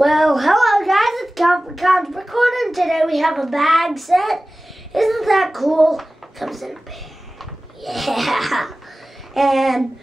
Well, hello guys, it's Capricorn's Brickcorn, and today we have a bag set. Isn't that cool? Comes in a bag. Yeah. And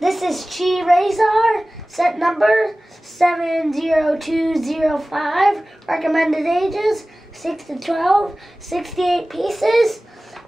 this is Chi Razar, set number 70205. Recommended ages 6 to 12, 68 pieces.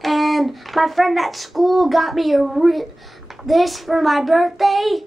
And my friend at school got me a this for my birthday.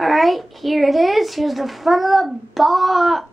All right, here it is. Here's the front of the box,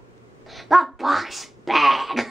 not box, bag.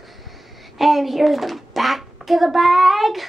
and here's the back of the bag.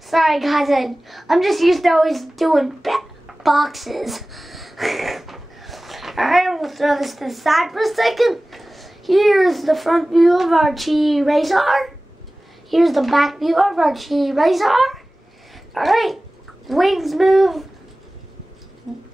Sorry, guys, I'm just used to always doing boxes. All right, we'll throw this to the side for a second. Here's the front view of our Chi Razar. Here's the back view of our Chi Razar. All right, wings move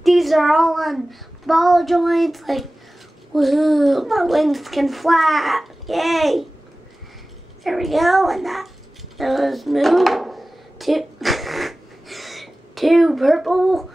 these are all on ball joints. Like, woohoo, my wings can flap. Yay. There we go. And that, those move. Two, two purple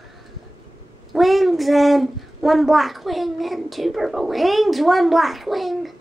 wings and one black wing and two purple wings, one black wing.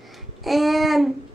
And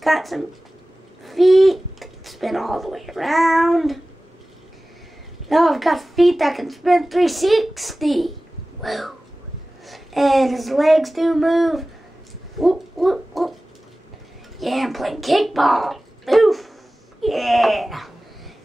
got some feet. Spin all the way around. Now I've got feet that can spin 360. Whoa. And his legs do move. Whoop, whoop, whoop. Yeah, I'm playing kickball. Oof. Yeah.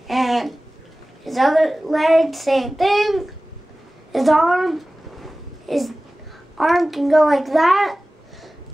And his other leg, same thing. His arm, his arm can go like that.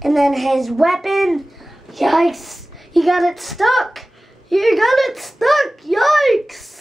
And then his weapon, yikes, he got it stuck. He got it stuck, yikes.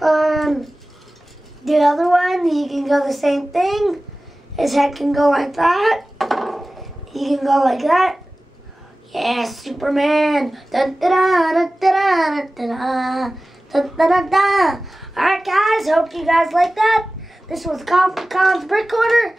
Um, the other one, he can go the same thing. His head can go like that. He can go like that. Yeah, Superman. Da da da da da da da da da da da. All right, guys. Hope you guys like that. This was Colin's Brick Corner,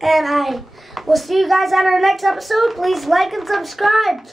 and I will see you guys on our next episode. Please like and subscribe.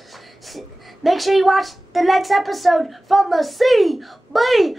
Make sure you watch the next episode from the CBC.